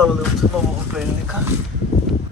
Поставили от нового пильника.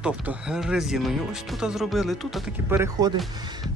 Тобто резиною ось тут зробили, тут такі переходи.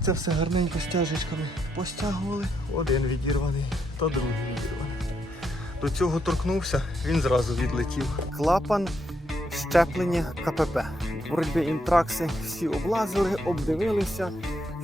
Це все гарненько стяжечками постягували. Один відірваний, та другий відірваний. До цього торкнувся, він зразу відлетів. Клапан щеплення КПП. Боротьби інтракси всі облазили, обдивилися.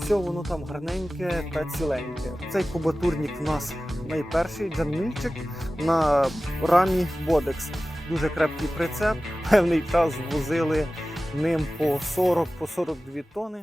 Все воно там гарненьке та ціленьке. Цей кубатурник у нас найперший джамільчик на рамі Бодекс. Дуже крепкий прицеп. Певний час возили ним по 40 по 42 тони.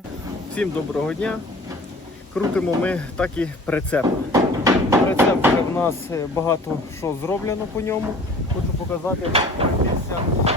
Всім доброго дня. Крутимо ми так і прицеп. Прицеп вже в нас е, багато що зроблено по ньому. Хочу показати,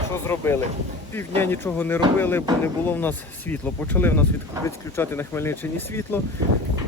що зробили. Півдня нічого не робили, бо не було в нас світло. Почали в нас відключати на Хмельниччині світло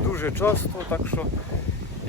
дуже часто, так що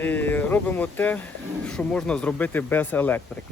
е, робимо те, що можна зробити без електрики.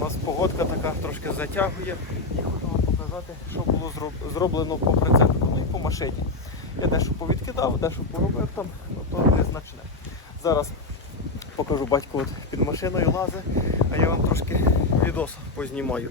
У нас погодка така трошки затягує і хочу вам показати, що було зроблено по прицепу, ну і по машині. Я дещо повідкидав, дещо поробив там, ну то незначне. Зараз покажу батько от під машиною лазить, а я вам трошки відос познімаю.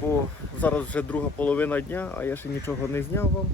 Бо зараз вже друга половина дня, а я ще нічого не зняв вам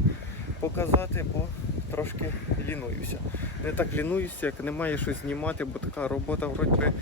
показати, бо трошки лінуюся. Не так лінуюся, як немає щось знімати, бо така робота вроді би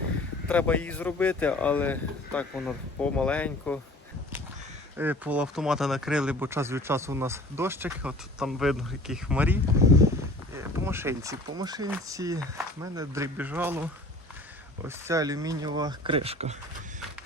треба її зробити, але так воно помаленько. Е, Полуавтомата накрили, бо час від часу у нас дощик, от там видно які хмарі. Е, По машинці. По машинці в мене дрібіжало ось ця алюмінієва кришка.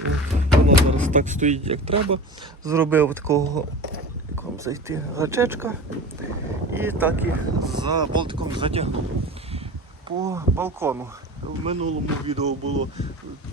Е, Вона зараз так стоїть, як треба. Зробив такого як зайти гачечка і так і за болтиком затягнув. По балкону. В минулому відео було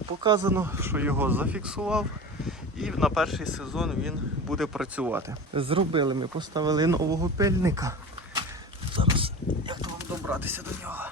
показано, що його зафіксував. І на перший сезон він буде працювати. Зробили ми, поставили нового пильника. Зараз як вам добратися до нього.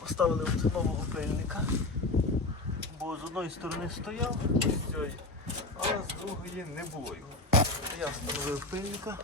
Поставили нового пильника. Бо з одної сторони стояв, з цієї, а з другої не було його. Я встановив пильника.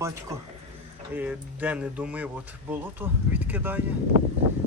Батько е, де не домив, от болото відкидає,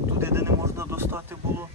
туди, де не можна достати було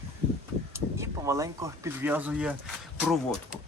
і помаленько підв'язує проводку.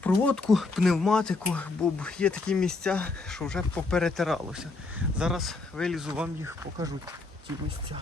Проводку, пневматику, бо є такі місця, що вже поперетиралося. Зараз вилізу, вам їх покажу. Ті місця.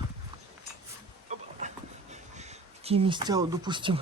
Ті місця, допустимо,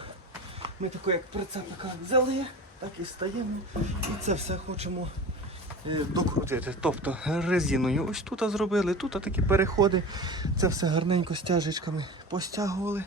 ми тако як прицепника взяли, так і стаємо. І це все хочемо е, докрутити. Тобто резиною ось тут зробили, тут такі переходи. Це все гарненько стяжечками постягували.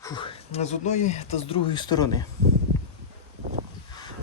Фух, з одної та з другої сторони.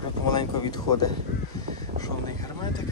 От Помаленько відходить шовний герметик.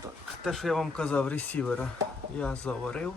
Так, те, що я вам казав, ресівера я заварив,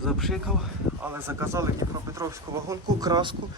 запшикав, але заказали Дніпропетровську вагонку, краску.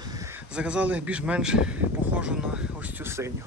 Заказали більш-менш похожу на ось цю синю.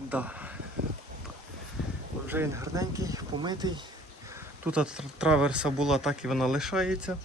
Да. Вже він гарненький, помитий. Тут траверса була, так і вона лишається.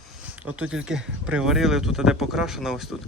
Ото тільки приварили тут, де покрашена, ось тут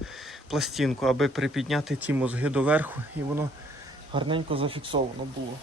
пластинку, аби припідняти ті мозги доверху і воно гарненько зафіксовано було.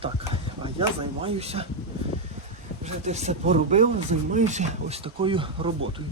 Так, а я займаюся, вже те все поробив, займаюся ось такою роботою.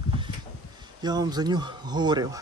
Я вам за нього говорив.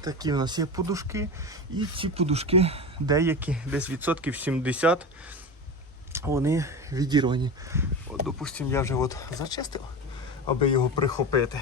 Такі в нас є подушки, і ці подушки деякі, десь відсотків 70 вони відірвані. От, допустим, я вже от зачистив, аби його прихопити.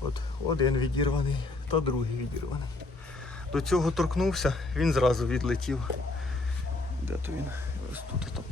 От один відірваний, та другий відірваний. До цього торкнувся, він зразу відлетів. Де то він? Ось тут там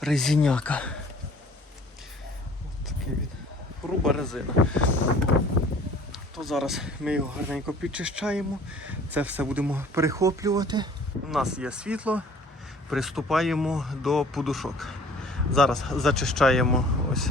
резиняка. Він. Груба резина. То зараз ми його гарненько підчищаємо. Це все будемо перехоплювати. У нас є світло, приступаємо до подушок. Зараз зачищаємо ось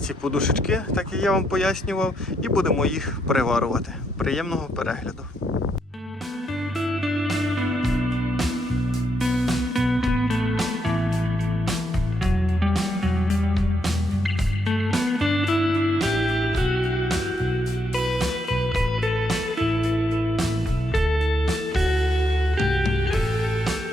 ці подушечки, так як я вам пояснював, і будемо їх переварувати. Приємного перегляду.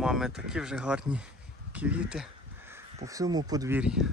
Мами такі вже гарні квіти по всьому подвір'ї.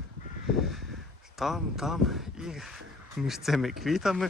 Там, там і між цими квітами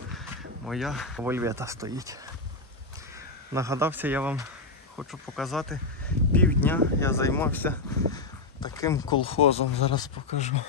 моя вольвета стоїть. Нагадався, я вам хочу показати. Півдня я займався таким колхозом. Зараз покажу.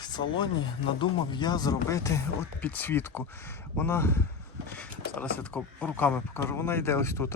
В салоні надумав я зробити от підсвітку. Вона, зараз я тако руками покажу, вона йде ось тут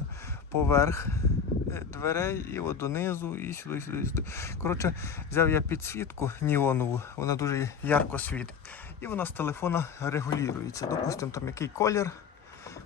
поверх е, дверей і от донизу, і сюди, і сюди, і сюди. Коротше, взяв я підсвітку неонову, вона дуже ярко світить. І вона з телефона регулюється. Допустимо, там який колір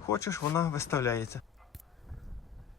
хочеш, вона виставляється.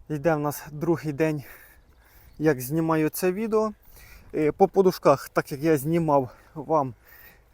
Йде в нас другий день, як знімаю це відео. Е, По подушках, так як я знімав вам,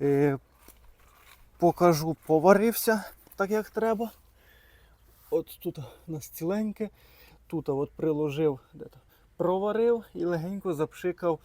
е, покажу, поварився так як треба. От тут у нас ціленьке, тут от приложив, де то, проварив і легенько запшикав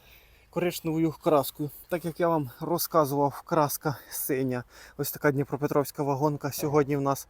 коричневою краскою. Так як я вам розказував, краска синя. Ось така Дніпропетровська вагонка сьогодні в нас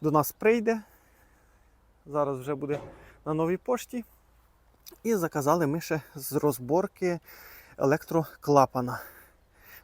до нас прийде. Зараз вже буде на новій пошті. І заказали ми ще з розборки електроклапана.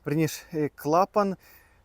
Верніше, е, клапан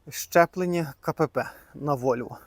щеплення КПП на Volvo.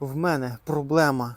В мене проблема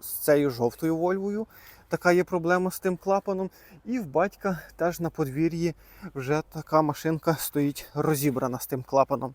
з цією жовтою Вольвою. Така є проблема з тим клапаном. І в батька теж на подвір'ї вже така машинка стоїть розібрана з тим клапаном.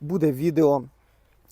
Буде відео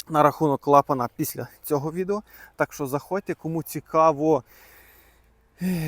на рахунок клапана після цього відео. Так що заходьте, кому цікаво,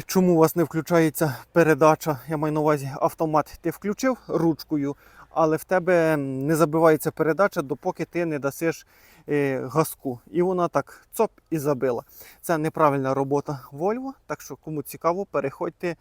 чому у вас не включається передача. Я маю на увазі автомат. Ти включив ручкою, але в тебе не забивається передача, допоки ти не дасиш е, газку. І вона так цоп і забила. Це неправильна робота Volvo. Так що, кому цікаво, переходьте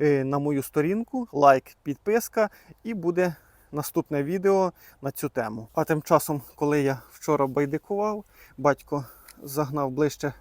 е, на мою сторінку, лайк, підписка, і буде наступне відео на цю тему. А тим часом, коли я вчора байдикував, батько загнав ближче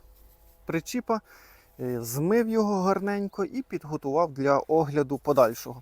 причіпа, змив його гарненько і підготував для огляду подальшого.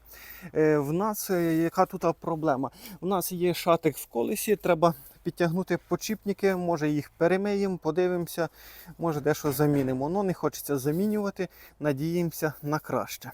Е, В нас е, яка тут проблема? У нас є шатик в колесі, треба підтягнути почіпники, може їх перемиємо, подивимося, може дещо замінимо. Ну не хочеться замінювати, надіємося на краще.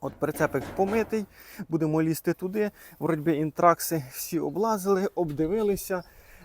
От прицепик помитий, будемо лізти туди. Вроді інтракси всі облазили, обдивилися.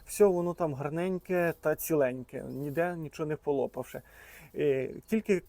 Все воно там гарненьке та ціленьке, ніде нічого не полопавши. Е, Тільки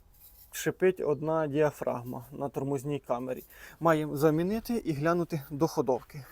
шипить одна діафрагма на тормозній камері. Маємо замінити і глянути до ходовки.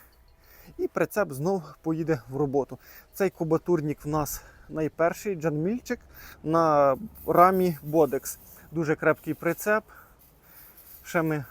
І прицеп знов поїде в роботу. Цей кубатурник в нас найперший джанмільчик на рамі Бодекс. Дуже крепкий прицеп. Ще ми е,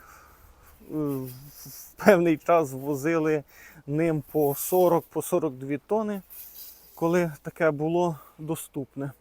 в певний час возили ним по 40 по 42 тони, коли таке було доступне.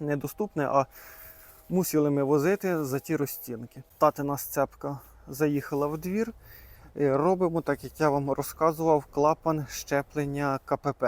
Не доступне, а мусили ми возити за ті розцінки. Татина сцепка заїхала в двір. Е, Робимо, так як я вам розказував, клапан щеплення КПП.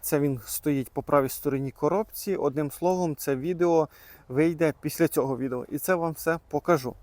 Це він стоїть по правій стороні коробці. Одним словом, це відео вийде після цього відео. І це вам все покажу.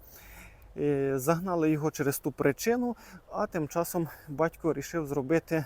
Е, Загнали його через ту причину, а тим часом батько вирішив зробити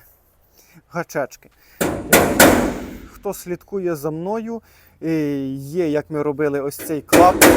гачечки. Е, Хто слідкує за мною, є, як ми робили ось цей клапан,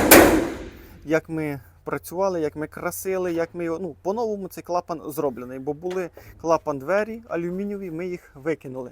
як ми працювали, як ми красили, як ми його. Ну, по-новому цей клапан зроблений, бо були клапан двері алюмінієві, ми їх викинули.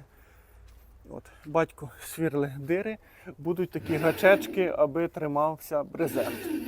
От, батько свірли дири, будуть такі гачечки, аби тримався брезент.